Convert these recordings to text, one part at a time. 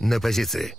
На позиции.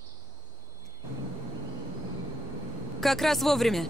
Как раз вовремя.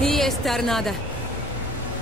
Есть торнадо.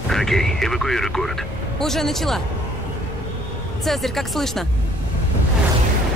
Окей, эвакуируй город. Уже начала. Цезарь, как слышно?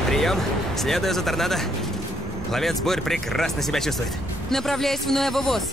Прием. Следую за торнадо. Ловец бурь прекрасно себя чувствует. Направляюсь в Нуэво ВОЗ.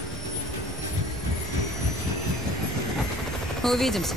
Увидимся.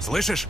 Слышишь?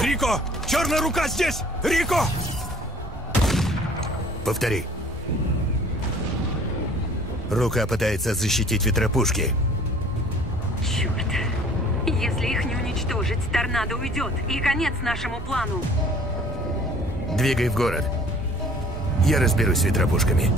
Рико! Черная рука здесь! Рико! Повтори. Рука пытается защитить ветропушки. Черт. Если их не уничтожить, торнадо уйдет. И конец нашему плану. Двигай в город. Я разберусь с ветропушками.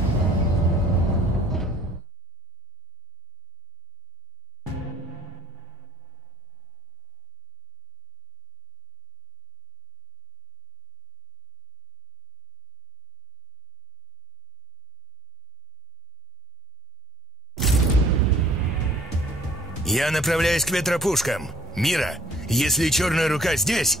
Я направляюсь к ветропушкам. Мира, если черная рука здесь,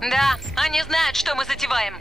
Да, они знают, что мы затеваем.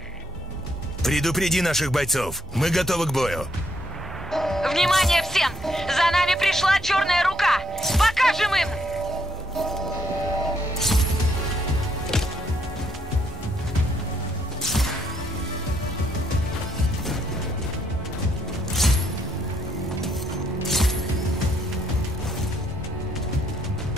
предупреди наших бойцов. Мы готовы к бою. Внимание всем! За нами пришла черная рука! Покажем им!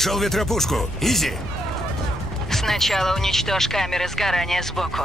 Нашел ветропушку. Изи. Сначала уничтожь камеры сгорания сбоку.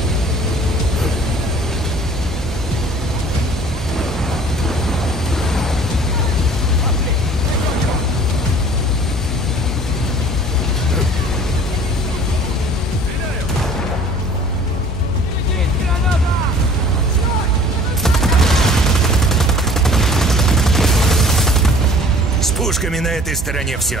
Этой стороне все.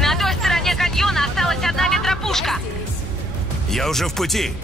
На той стороне каньона осталась одна ветропушка. Я уже в пути.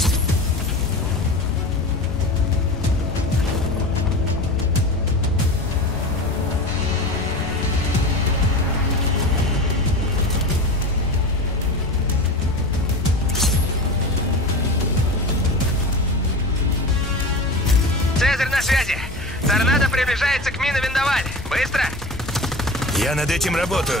Я над этим работаю.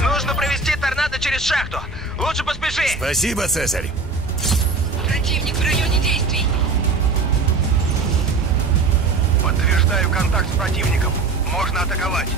Нужно провести торнадо через шахту. Лучше поспеши. Спасибо, Цезарь. Противник в районе действий. Подтверждаю контакт с противником. Можно атаковать.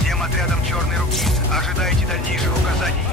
Всем отрядам черной руки ожидайте дальнейших указаний.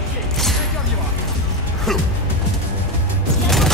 В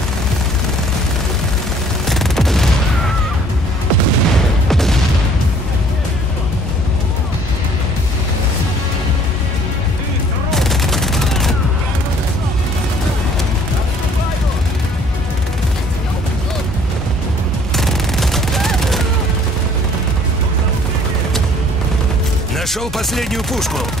последнюю пушку.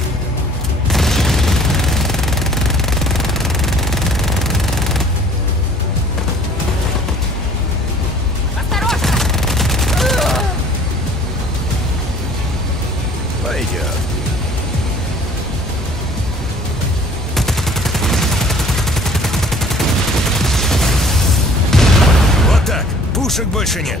Пушек больше нет.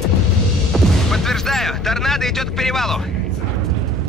Подтверждаю, торнадо идет к перевалу.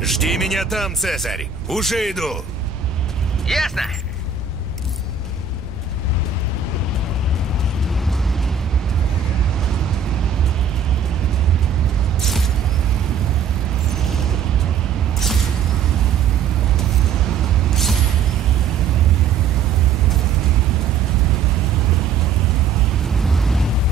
Жди меня там, Цезарь. Уже иду. Ясно.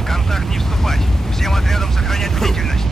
В контакт не вступать. Всем отрядам сохранять бдительность.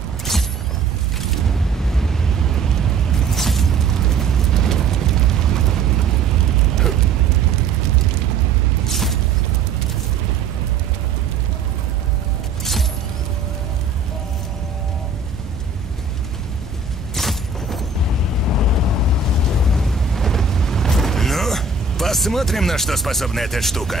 Посмотрим, на что способна эта штука.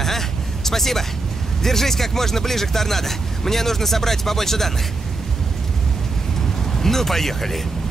Ага, спасибо. Держись как можно ближе к торнадо. Мне нужно собрать побольше данных. Ну, поехали. Поехали.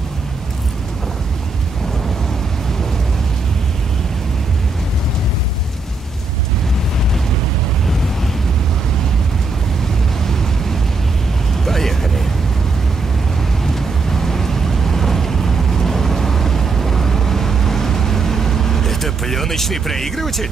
Это пленочный проигрыватель?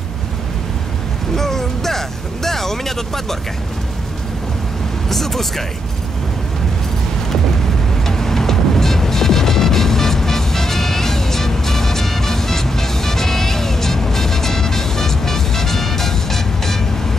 Ну, да, да, у меня тут подборка. Запускай.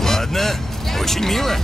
Ладно, очень мило.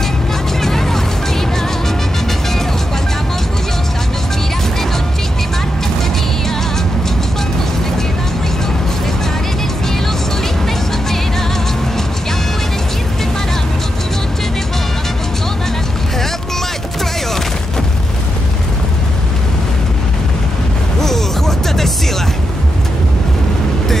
Ты,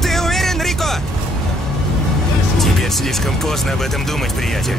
ты уверен, Рико? Теперь слишком поздно об этом думать, приятель.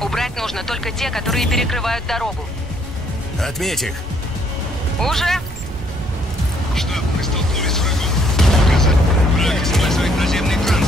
Убрать нужно только те, которые перекрывают дорогу. Отметь их. Уже? Штаб, мы столкнулись с врагом. Указать. Враг использует наземный транспорт.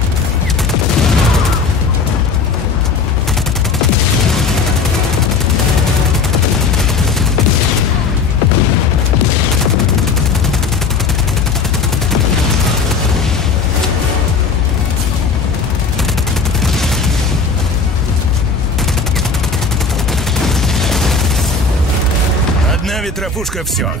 Ветропушка все.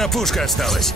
Одна пушка осталась.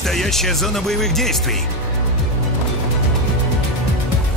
Настоящая зона боевых действий.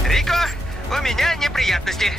Рико, у меня неприятности.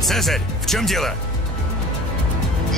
Цезарь, в чем дело?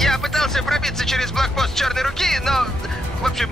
Я пытался пробиться через блокпост черной руки, но, в общем,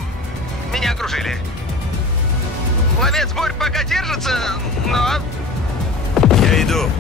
меня окружили. Ловец бурь пока держится, но Я иду.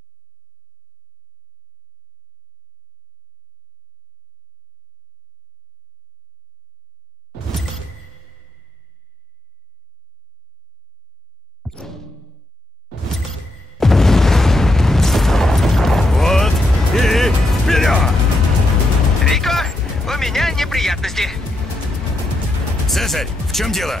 Дело?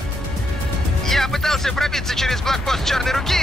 Я пытался пробиться через блокпост Черной Руки,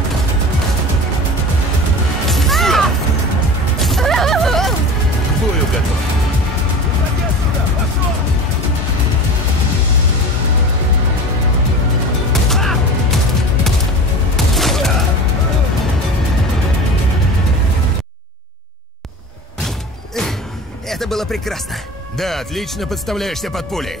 было прекрасно. Да, отлично подставляешься под пули.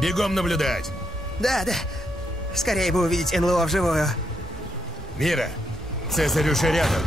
Бегом наблюдать. Да, да. Скорее бы увидеть НЛО вживую. Мира, Цезарь уже рядом.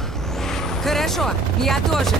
Хорошо, я тоже.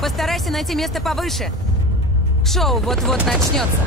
Постарайся найти место повыше. Шоу вот-вот начнется.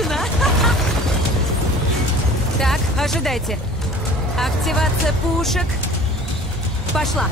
Покончена. Так, ожидайте. Активация пушек. Пошла.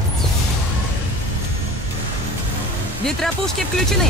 Ветропушки включены.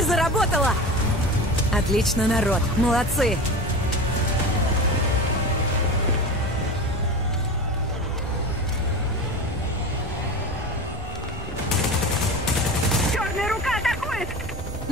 Заработала! Отлично, народ. Молодцы.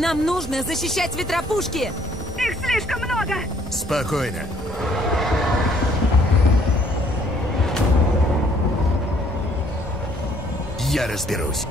Нам нужно защищать ветропушки. Их слишком много! Спокойно. Я разберусь.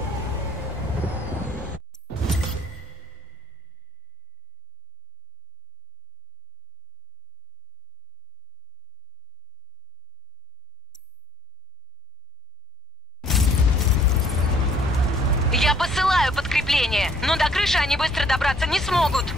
Смогут.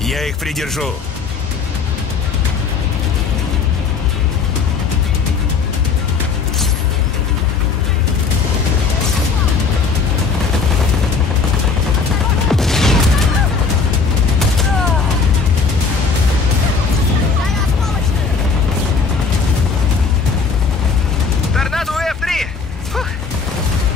Я их придержу.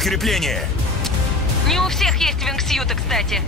Мира, подкрепление. Не у всех есть вингсьюты, кстати.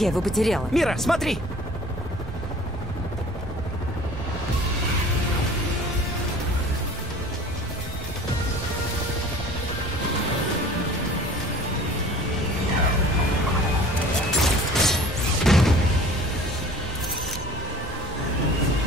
Я его потеряла. Мира, смотри!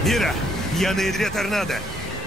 Мира, я на ядре торнадо.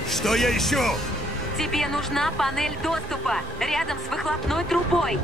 Что я ищу? Тебе нужна панель доступа рядом с выхлопной трубой.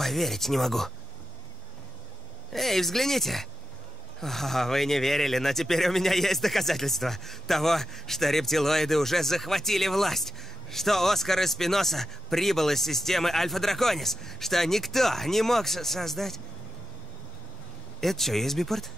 Поверить не могу. Эй, взгляните! О, вы не верили, но теперь у меня есть доказательства того, что рептилоиды уже захватили власть. Что Оскар Эспиноса прибыл из системы Альфа-Драконис. Что никто не мог со- создать... Это что, USB-порт?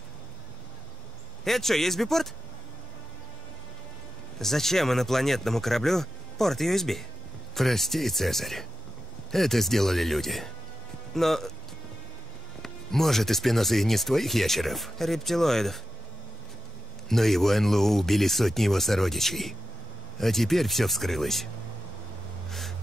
Это что, USB-порт? Зачем инопланетному кораблю порт USB? Прости, Цезарь. Это сделали люди. Но Может, и спинозы и не с твоих ящеров, рептилоидов. но его НЛО убили сотни его сородичей. А теперь все вскрылось.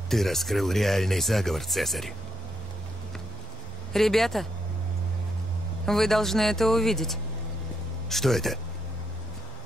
Ты раскрыл реальный заговор, Цезарь. Ребята, вы должны это увидеть. Что это?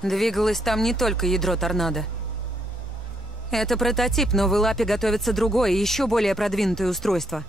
Двигалось там не только ядро торнадо. Это прототип, но в Илапе готовится другое, еще более продвинутое устройство.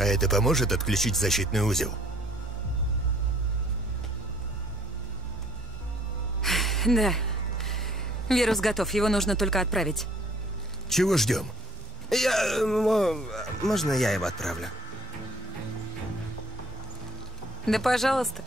А это поможет отключить защитный узел? Да. Вирус готов, его нужно только отправить. Чего ждем? Я... мо- Можно я его отправлю? Да пожалуйста.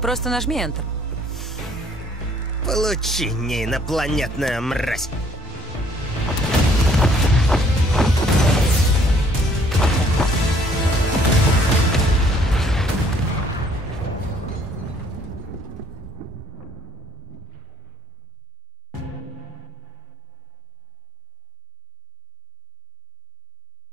Просто нажми Enter. Получи, неинопланетная мразь.